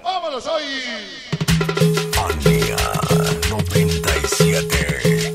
¡Vámonos hoy! Manía 97.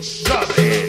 ¡Sale!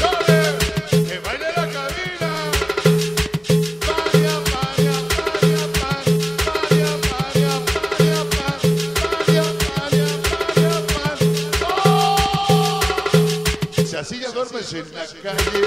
¡Sale! ¡Que baile la cabina! ¡Paria, paria, paria, pan! ¡Paria, paria, paria, pan! ¡Paria, paria, paria, pan! ¡Oh! Si así ya duermes en la calle,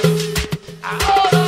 ¡ahora!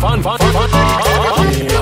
¡Manía! Fan, fan, fan, fan, fan. Manía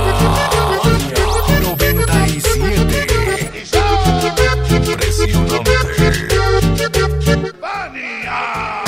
97. ¡Y sale! Impresionante. ¡Manía!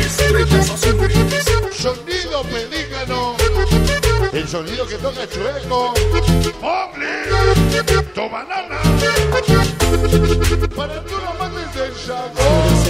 Estrellas azules. Sonido pelícano. El sonido que toca chueco. ¡Tu banana! Para tú no mates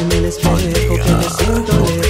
en el espejo que me siento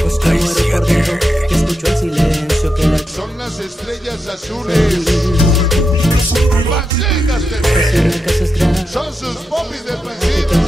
son las estrellas azules. Son sus popis de pancita.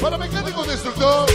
Para mecánico destructor,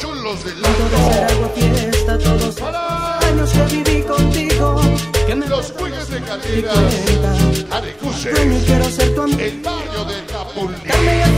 chulos de lado. fiesta, todos años que viví contigo. Que me los cuelgues de caderas, arecuses, el barrio de Capulina.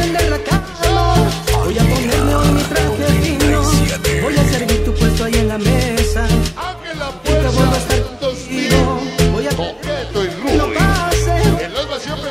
Que vuelva a Fuerza. estar 2000. contigo. Voy a Coqueto y no pase El alma siempre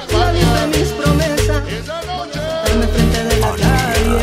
mis promesas. Esa noche. Frente de la calle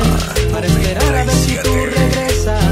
para esperar a ver si tú regresas.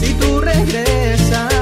Si tú regresas.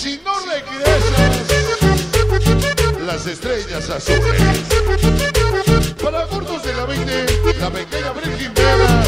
Si no regresas, las estrellas azules. Para gordos de la 20, la pequeña Vera.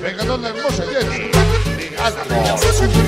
Venga, la hermosa Jenny. Regálalo.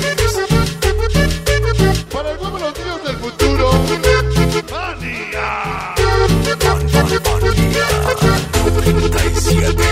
siete.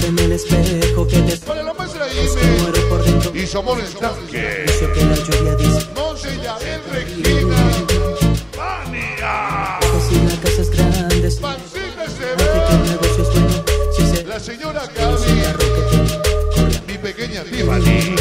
Si en el espejo que te Vale, la muestra Y somos que la lluvia dice. En Regina. ¡Vania! Cocina casas grandes. La señora Gaby. Mi pequeña Tiffany.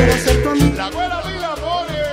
Quiero ser tu. La abuela.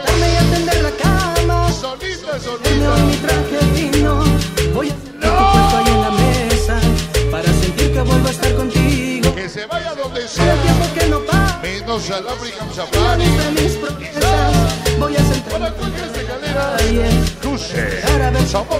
Darme y atender la cama. Solita, hoy mi solita. traje fino. Voy a tu ahí en la mesa. Para sentir que vuelvo a estar contigo. Que se vaya donde El sea. tiempo que no pasa. Menos al Safari. mis promesas. Voy a Para cualquier. Para ver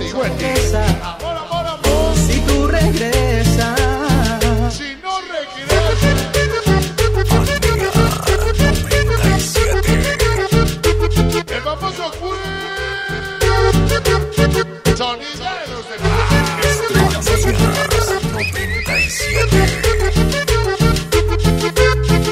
y Wendy. regresa.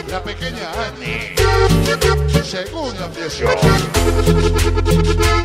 La pequeña Annie. Segunda presión.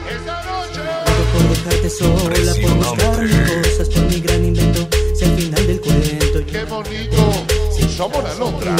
Esta noche. Por dejarte sola, por buscar cosas, por mi gran invento. Si al final del cuento Qué bonito. Somos la otra.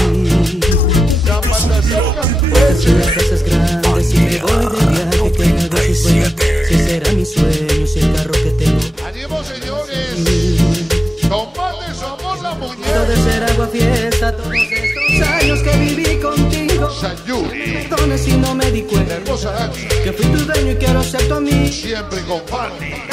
Fui. La pata cerca. Si me voy de viaje, que el negocio es bueno. Si será mi sueño, si el carro que tengo. ¡Ánimo, señores! ¡Combate somos la muñeca! de ser agua fiesta, todos estos años que viví contigo. Sayuri, Perdones si no me di cuenta hermosa que fui tu dueño y quiero ser tu amigo. siempre con Fanny.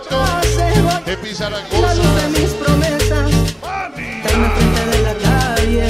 Voy que pisa la luz de mis promesas. Estarme frente de la calle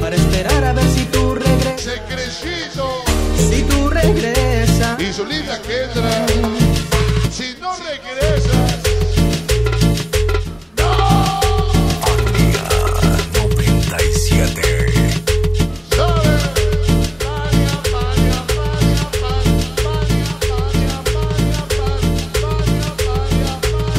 para esperar a ver si tú regresas. secrecito Si tú regresas. y su linda Kendra.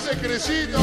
secrecito.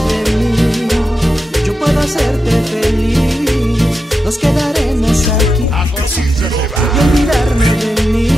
Yo puedo hacerte feliz. Nos quedaremos aquí. A se va. Y olvidarme de mí.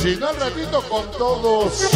Si no repito con todos.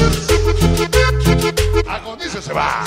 A se va.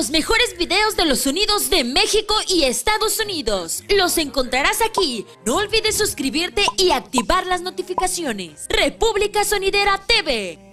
Los mejores videos de los sonidos de México y Estados Unidos. Los encontrarás aquí. No olvides suscribirte y activar las notificaciones. República Sonidera TV.